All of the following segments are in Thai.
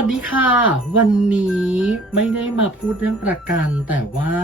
วัสดีค่ะ วันนี้ไม่ได้มาพูดเรื่องประกัน แต่ว่า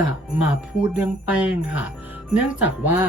จะมาพูดเรื่องแป้งค่ะ เนื่องจากว่า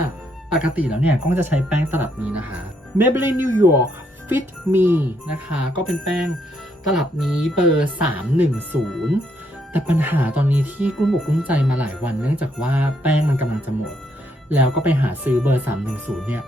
ปกติแล้วเนี่ยก้องจะใช้แป้งตลับนี้นะคะ Maybelline New York Fit Me นะคะ ก็เป็นแป้งตลับนี้เบอร์ 310 แต่ปัญหาตอนนี้ที่กลุ้มอกกลุ้มใจมาหลายวัน เนื่องจากว่าแป้งมันกำลังจะหมด แล้วก็ไปหาซื้อเบอร์ 310 เนี่ย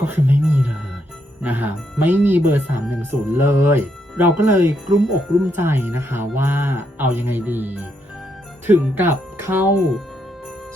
ก็คือไม่มีเลยนะคะไม่มีเบอร์ 310 เลย เราก็เลยกลุ้มอกกลุ้มใจนะคะว่าเอายังไงดี ถึงกับเข้า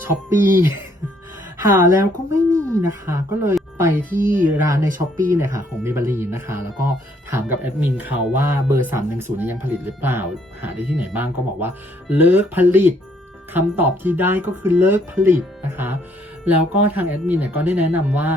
ช้อปปีหาแล้วก็ไม่มีนะคะ ก็เลยไปที่ร้านในช้อปปี้เนี่ยค่ะของเมเบลีนนะคะ แล้วก็ถามกับแอดมินเขาว่าเบอร์ 310นี่ยยังผลิตหรือเปล่า หาได้ที่ไหนบ้างก็บอกว่าเลิกผลิตคำตอบที่ได้ก็คือเลิกผลิตนะคะ แล้วก็ทางแอดมินเนี่ยก็ได้แนะนำว่า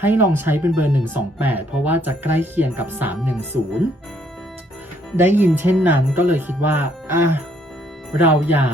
ให้ลองใช้เป็นเบอร์ 128 เพราะว่าจะใกล้เคียงกับ 310 ได้ยินเช่นนั้นก็เลยคิดว่าอะเราอย่า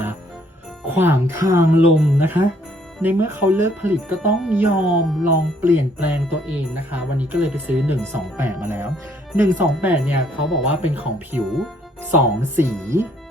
ขวางทางลมนะคะ ในเมื่อเขาเลิกผลิตก็ต้องยอมลองเปลี่ยนแปลงตัวเองนะคะ วันนี้ก็เลยไปซื้อ 128 มาแล้ว 128 เนี่ยเขาบอกว่าเป็นของผิว 2 สี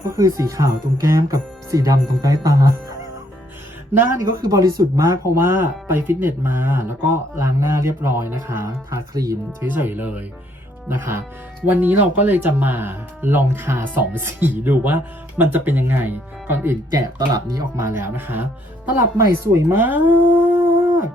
ก็คือสีขาวตรงแก้มกับสีดำตรงใต้ตา หน้านี่ก็คือบริสุทธิ์มากเพราะว่าไปฟิตเนสมา แล้วก็ล้างหน้าเรียบร้อยนะคะ ทาครีมเฉยๆเลย นะคะ วันนี้เราก็เลยจะมาลองทาสองสีดูว่ามันจะเป็นยังไง ก่อนอื่นแกะตลับนี้ออกมาแล้วนะคะ ตลับใหม่สวยมาก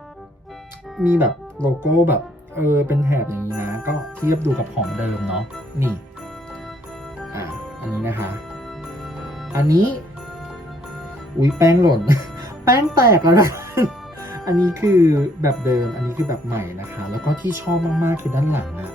มีแบบโลโก้แบบเออเป็นแถบอย่างนี้นะ ก็เทียบดูกับของเดิมเนาะนี่อะอันนี้นะคะ อันนี้อุ้ยแป้งหล่น แป้งแตกแล้วนะอันนี้คือแบบเดิม อันนี้คือแบบใหม่นะคะ แล้วก็ที่ชอบมากๆคือด้านหลังอะ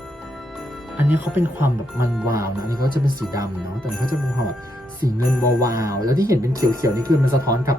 อันนี้เขาเป็นความแบบมันวาวนะอันนี้เขาจะเป็นสีดำเนาะแต่เขาจะเป็นความแบบสีเงินวาวๆแล้วที่เห็นเป็นเขียวๆนี่คือมันสะท้อนกับ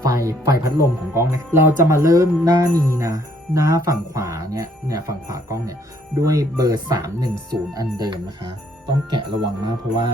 ไฟไฟพัดลมของกล้องนะเราจะมาเริ่มหน้านี้นะ หน้าฝั่งขวาเนี่ยเนี่ยฝั่งขวากล้องเนี่ยด้วยเบอร์ 310 อันเดิมนะคะ ต้องแกะระวังมากเพราะว่า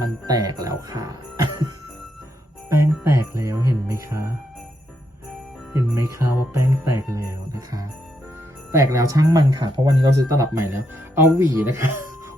มันแตกแล้วค่ะ แป้งแตกแล้วเห็นไหมคะ เห็นไหมคะว่าแป้งแตกแล้วนะคะ แตกแล้วช่างมันค่ะ เพราะวันนี้เราซื้อตลับใหม่แล้ว เอาหวีนะคะ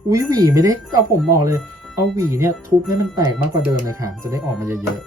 อุ้ยหวีไม่ได้เอาผมออกเลย เอาหวีเนี่ยทุบให้มันแตกมากกว่าเดิมเลยค่ะ จะได้ออกมาเยอะ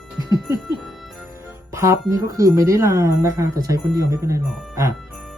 ๆ พับนี่ก็คือไม่ได้ล้างนะคะ แต่ใช้คนเดียวไม่เป็นไรหรอก อะ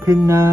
ครึ่งหน้า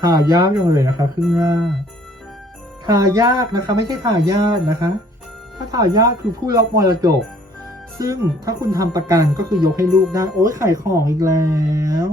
ทายากจังเลยนะคะ ครึ่งหน้าทายากนะคะไม่ใช่ทายากนะคะ ถ้าทายากคือผู้รับมรดก ซึ่งถ้าคุณทำประกันก็คือยกให้ลูกได้ โอ้ยขายของอีกแล้ว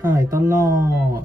ขายตลอด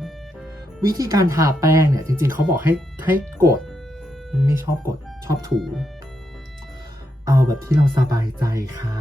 วิธีการทาแป้งเนี่ย จริงๆเขาบอกให้ให้กด ไม่ชอบกดชอบถู เอาแบบที่เราสบายใจค่ะ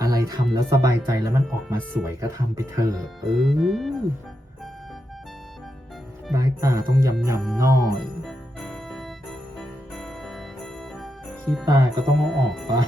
อะไรทำแล้วสบายใจแล้วมันออกมาสวยก็ทำไปเถอะเออได้ตาต้องยำยำๆหน่อยขี้ตาก็ต้องเอาออกปะ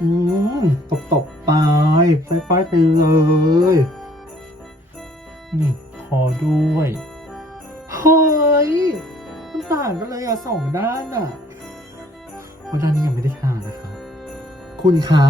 อืมตบตบๆไปไปไปไปเลย นี่พอด้วย เฮ้ย มันต่างกันเลยอะสองด้านอะเพราะด้านนี้ยังไม่ได้ทานะคะ คุณคะ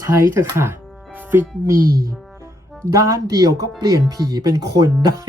ใช้เถอะค่ะ ฟิตมี ด้านเดียวก็เปลี่ยนผีเป็นคนได้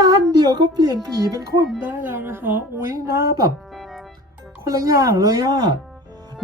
ด้านเดียวก็เปลี่ยนผีเป็นคนได้แล้วนะคะอุ้ยหน้าแบบ คนละอย่างเลยอะ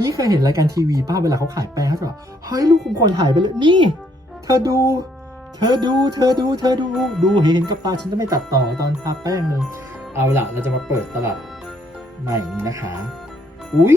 นี่เคยเห็นรายการทีวีป้าเวลาเขาขายแป้งเขาจะบอกเฮ้ยลูกคุมคนหายไปเลยนี่ เธอดู เธอดู เธอดู เธอดู ดูเห็นกับตาฉันจะไม่ตัดต่อตอนทาแป้งเลย เอาละเราจะมาเปิดตลับใหม่นี้นะคะ อุ้ย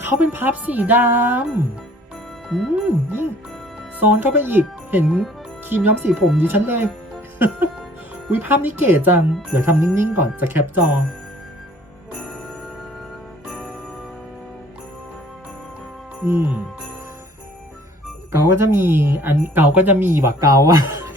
เขาเป็นพับสีดำอืมนี่ซ้อนเข้าไปอีก เห็นครีมย้อมสีผมดิฉันเลย อุ้ยภาพนี้เก๋จัง เดี๋ยวทำนิ่งๆก่อนจะแคปจออืม เกาก็จะมีอันเกาก็จะมีแบบเกา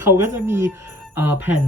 เขาก็จะมีเอ่อแผ่น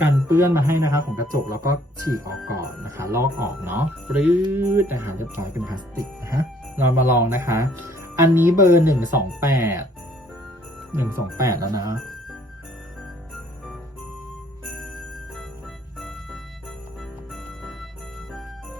กันเปื้อนมาให้นะคะของกระจกแล้วก็ฉีกออกก่อนนะคะ ลอกออกเนาะปรืดนะคะเรียบร้อยเป็นพลาสติกนะฮะเรามาลองนะคะ อันนี้เบอร์หนึ่งสองแปดหนึ่งสองแปดแล้วนะ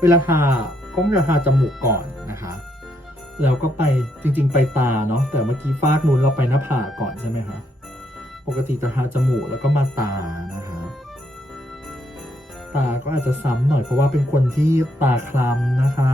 เวลาทาก็จะทาจมูกก่อนนะคะ แล้วก็ไปจริงๆไปตาเนาะแต่เมื่อกี้ฟากนู้นเราไปหน้าผากก่อนใช่ไหมคะปกติจะทาจมูกแล้วก็มาตานะคะตาก็อาจจะซ้ำหน่อยเพราะว่าเป็นคนที่ตาคล้ำนะคะ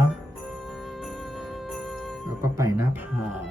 แล้วก็ไปหน้าผาก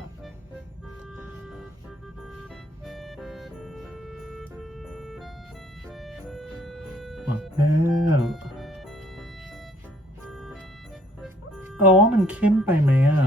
มักแก้มอ๋อ มันเข้มไปไหมอะ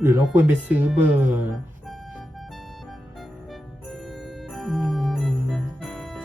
หรือเราควรไปซื้อเบอร์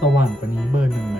สว่างกว่านี้เบอร์หนึ่งไหม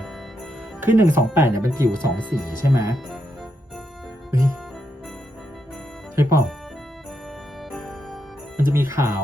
คือหนึ่งสองแปดเนี่ยเป็นผิวสองสีใช่ไหมเฮ้ยใช่เปล่ามันจะมีขาว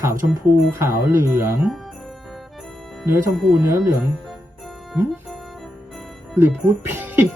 ขาวชมพูขาวเหลือง เนื้อชมพูเนื้อเหลืองหึหรือพูดผิด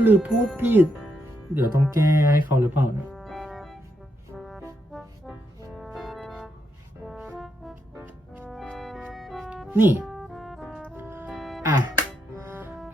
หรือพูดผิด เดี๋ยวต้องแก้ให้เขาหรือเปล่าเนี่ย นี่ อะ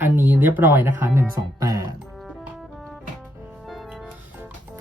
อันนี้เรียบร้อยนะคะหนึ่งสองแปด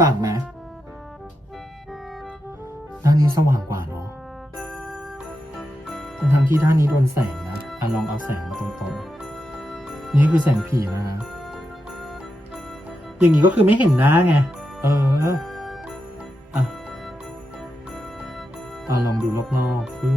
ต่างไหมด้านนี้สว่างกว่าเนาะทั้งที่ด้านนี้โดนแสงนะอะลองเอาแสงมาตรงๆ นี่คือแสงผีนะอย่างนี้ก็คือไม่เห็นหน้าไง เออ อะอะลองดูรอบๆปึ๊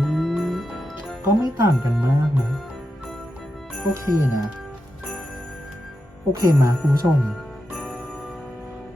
บ ก็ไม่ต่างกันมากนะ โอเคนะ โอเคมาคุณผู้ชม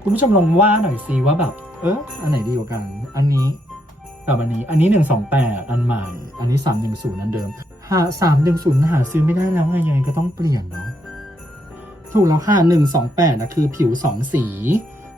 คุณผู้ชมลองว่าหน่อยสิว่าแบบ เอออันไหนดีกว่ากัน อันนี้กับอันนี้ อันนี้หนึ่งสองแปดอันใหม่ อันนี้สามหนึ่งศูนย์อันเดิม หาสามหนึ่งศูนย์หาซื้อไม่ได้แล้วไงยังไงก็ต้องเปลี่ยนเนาะ ถูกแล้วค่ะหนึ่งสองแปดนะคือผิวสองสี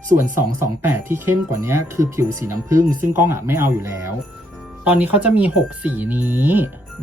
ส่วนสองสองแปดที่เข้มกว่านี้คือผิวสีน้ำผึ้งซึ่งกล้องอะไม่เอาอยู่แล้ว ตอนนี้เขาจะมีหกสีนี้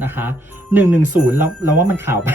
นะคะหนึ่งหนึ่งศูนย์เราเราว่ามันขาวไป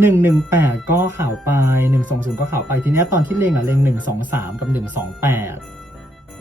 หนึ่งหนึ่งแปดก็ขาวไปหนึ่งสองศูนย์ก็ขาวไปทีนี้ตอนที่เลงอะเลงหนึ่งสองสามกับหนึ่งสองแปด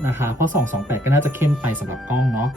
นะคะเพราะสองสองแปดก็น่าจะเข้มไปสำหรับกล้องเนาะ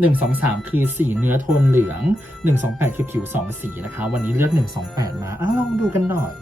หนึ่งสองสามคือสีเนื้อโทนเหลืองหนึ่งสองแปดคือผิวสองสีนะคะ วันนี้เลือกหนึ่งสองแปดมาอ้าลองดูกันหน่อย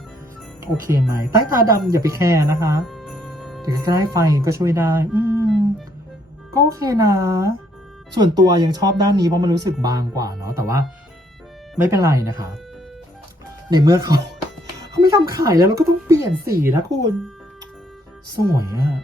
โอเคไหมใต้ตาดำอย่าไปแคร์นะคะแต่ใกล้ไฟก็ช่วยได้ อืมก็โอเคนะ ส่วนตัวยังชอบด้านนี้เพราะมันรู้สึกบางกว่าเนาะแต่ว่าไม่เป็นไรนะคะ ในเมื่อเขาเขาไม่ทำขายแล้วเราก็ต้องเปลี่ยนสีนะคุณสวยอะ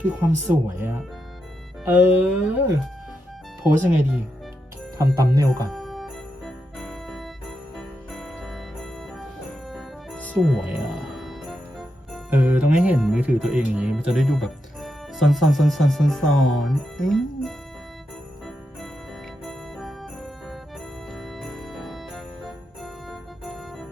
คือความสวยอะเออ โพสยังไงดีทำตัมเนลก่อน สวยอะเออ ต้องให้เห็นมือถือตัวเองอย่างนี้ มันจะได้ดูแบบซ้อนซ้อนซ้อนซ้อนซ้อนซ้อน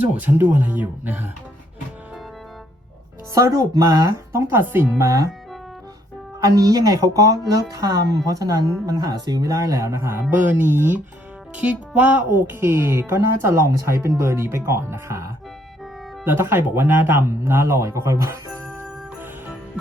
จะบอกฉันดูอะไรอยู่นะคะสรุปมาต้องตัดสินมา อันนี้ยังไงเขาก็เลิกทำเพราะฉะนั้นมันหาซื้อไม่ได้แล้วนะคะ เบอร์นี้คิดว่าโอเคก็น่าจะลองใช้เป็นเบอร์นี้ไปก่อนนะคะ แล้วถ้าใครบอกว่าหน้าดำหน้าลอยก็ค่อยว่า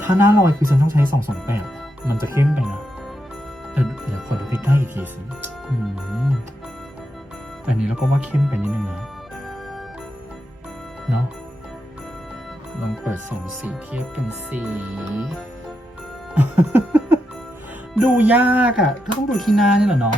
ถ้าหน้าลอยคือฉันต้องใช้สองสองแปดมันจะเข้มไปนะแต่เดี๋ยวขอดูใกล้ๆอีกทีสิอันนี้เราก็ว่าเข้มไปนิดนึงนะ เนาะลองเปิดสองสีเทียบกันสี ดูยากอะ่ะก็ต้องดูที่หน้านี่แหละเนาะ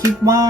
คิดว่า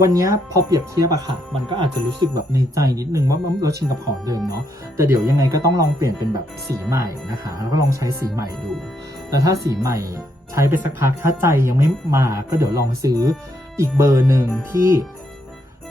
วันนี้พอเปรียบเทียบอะค่ะ มันก็อาจจะรู้สึกแบบในใจนิดนึงว่าเราชินกับของเดิมเนาะแต่เดี๋ยวยังไงก็ต้องลองเปลี่ยนเป็นแบบสีใหม่นะคะ แล้วก็ลองใช้สีใหม่ดูแล้วถ้าสีใหม่ใช้ไปสักพักถ้าใจยังไม่มาก็เดี๋ยวลองซื้ออีกเบอร์หนึ่งที่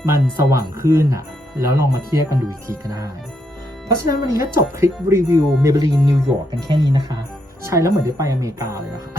มันสว่างขึ้นอะ แล้วลองมาเทียบกันดูอีกทีก็ได้ เพราะฉะนั้นวันนี้ก็จบคลิปรีวิว Maybelline New York กันแค่นี้นะคะ ใช้แล้วเหมือนได้ไปอเมริกาเลยนะคะ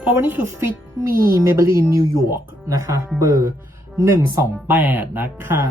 เพราะวันนี้คือ Fit Me Maybelline New York นะคะ เบอร์ 128 นะคะ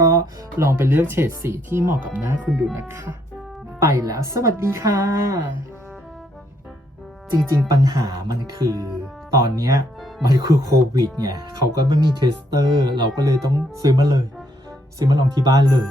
ก็ลองไปเลือกเฉดสีที่เหมาะกับหน้าคุณดูนะคะ ไปแล้วสวัสดีค่ะ จริงๆปัญหามันคือตอนเนี้ยมันคือโควิดไงเขาก็ไม่มีเทสเตอร์ เราก็เลยต้องซื้อมาเลย ซื้อมาลองที่บ้านเลย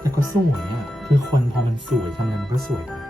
แต่ก็สวยอะคือคนพอมันสวยทำไงมันก็สวยนะ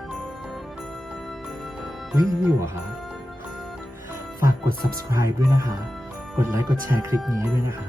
เฮ้ยอยู่เหรอคะฝากกด subscribe ด้วยนะคะ กดไลค์กดแชร์คลิปนี้ด้วยนะคะ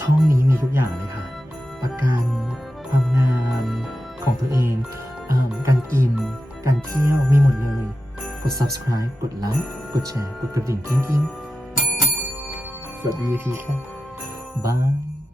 ช่องนี้มีทุกอย่างเลยค่ะ ประกันความงามตัวเองเอการกิน การเที่ยวมีหมดเลย กด subscribe กดไลค์กดแชร์ กดกระดิ่งกิ้งกิ้งสวัสดีทีค่ะบาย